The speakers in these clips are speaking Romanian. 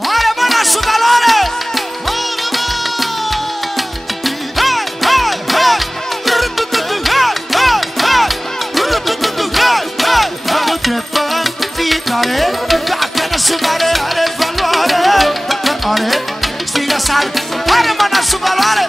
Are mâna și valoare! Hai, hai, hai! Hai, hai, hai! Vă întrebă fiecare Dacă nu sunt are, are valoare Dacă are, strigă sare Are mâna și valoare!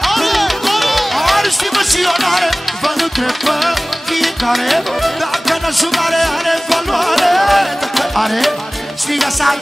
Are stimă și onoare Vă întrebă fiecare Dacă nu sunt are, are valoare Dacă are, strigă sare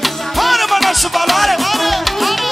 Are mâna și valoare! Hai,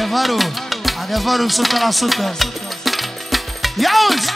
Adevărul, adevărul 100% Ia uzi!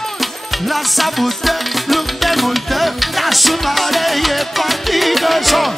La samudă, lume multă Nasul mare e partică Solo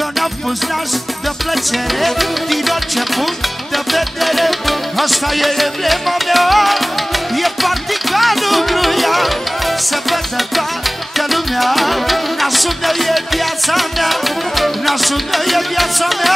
eu n-am pus nas de plăcere Din orice punct de vedere. Asta e emblema mea. E particanul gruia Să vadă toată lumea. Nasul meu e viața mea. Nasul meu e viața mea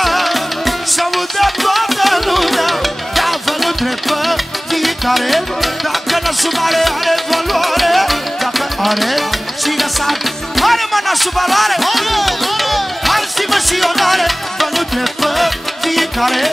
fiecare Dacă nasul mare are valoare. Dacă are și lăsat Are mă nasul valoare Are stimă și onoare Vă nu trebuie fiecare.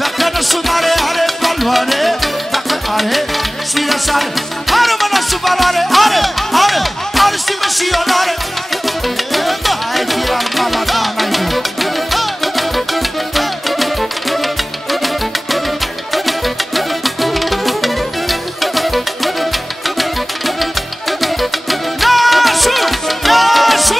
Dacă nasul mare are valoare. Dacă are și lăsat Are mă nasul valoare Are, are, are stimă și onoare. Hai, firar, mala, da,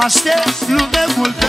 Recunoaște lume multă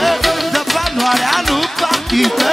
De valoarea nu partită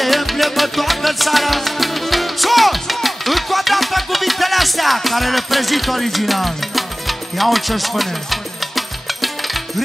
E emblemă toată țara. So, încă o dată cuvintele astea Care reprezintă original. Iau ce spune.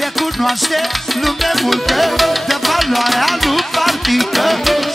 Recunoaște lume multă De valoarea nu partită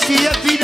Știe bine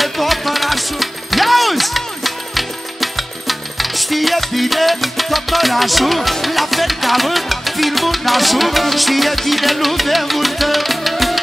tot orașul La fel ca în filmul nașul Știe bine lume multă.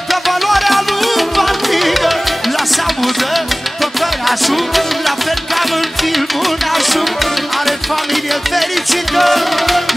De valoarea lui partită La samudă tot orașul La fel ca în filmul nașul Are familie fericită.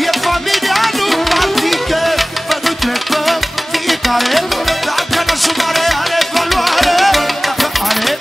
E familia lui partită Vă nu trebuie fiecare. Dacă nașul mare are valoare Dacă are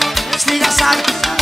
striga sare Hai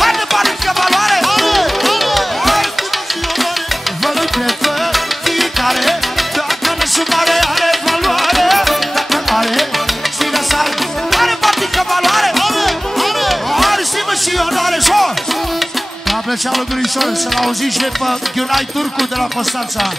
Să-l auziți și pe Ghiunai Turcu de la Constanța.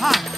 Hai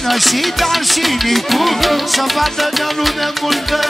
vină și Dan și Nicu Să vadă de lume multă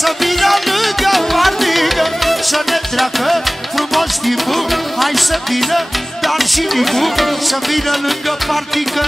Să vină lângă partică Să ne treacă frumos timpul Hai să vină Dan și Nicu Să vină lângă partică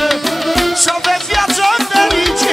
Să avem viață fericită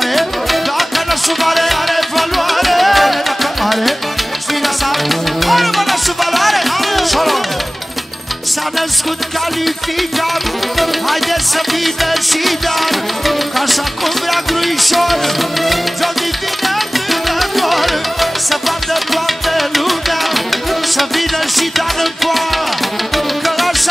fiecare Dacă nașul mare are valoare. Dacă are, striga sare Are mâna și valoare. Solo S-a născut calificat Haideți să vină și dar Ca așa cum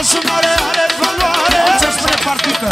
asumare are valoare. Ce spune partică?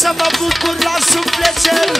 Să mă bucur la suflet cel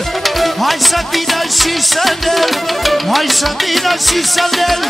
Hai să vină și să del Hai să vină și să del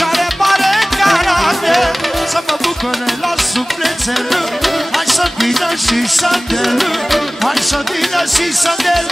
Care mare caramel Să mă bucur la suflet cel Hai să vină și să del Hai să vină și să del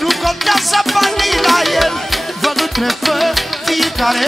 Nu contează banii la el. Vă nu trebuie fiecare.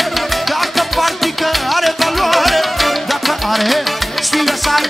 Dacă partică are valoare Dacă are stilă sare.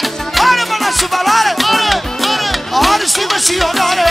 Are mâna sub valoare. Are, are, are stilă și onoare.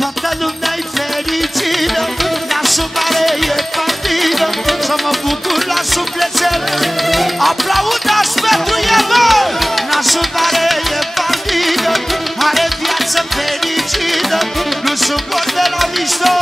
Toată lumea-i fericită. Nasul mare e partidă Să mă bucur la sufletel. Aplaudați pentru el, mă! Nasul mare e partidă Are viață fericită. Nu suport de la mișto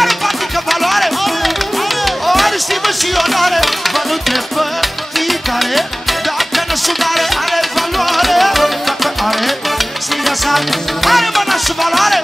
sare Are partică valoare. Are stimă și onoare. Vă întreb pe fiecare Dacă nasul mare are valoare. Dacă are sfida sare Are mă nasul valoare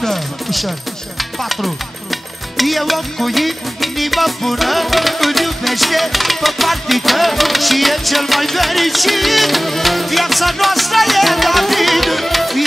vă la secundă Ușor. Patru. E om cu inimă bună Îl iubește pe partică Și e cel mai fericit. Viața noastră e David.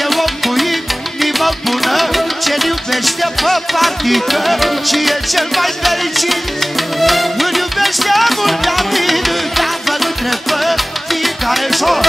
E om cu inimă bună Ce iubește pe partică Și e cel mai fericit. Îl iubește mult David Dar vă întrebă fiecare șor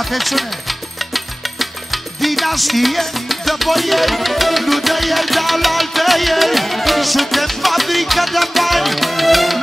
Atențiune dinastie de boieri Nu de ieri, dar la altă ieri. Suntem fabrică de bani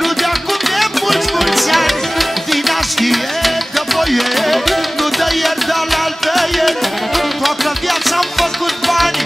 Nu de acum de mulți, mulți ani. Dinastie de boieri Nu de ieri, dar la altă ieri. Toată viața am făcut bani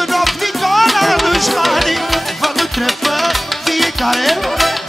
În opticola dușmanii Vă întrebă fiecare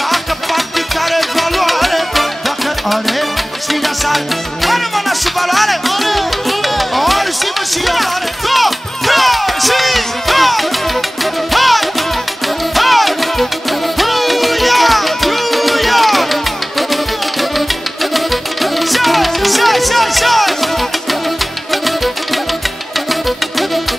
Dacă partic are valoare. Dacă are sfida sare Are mâna și valoare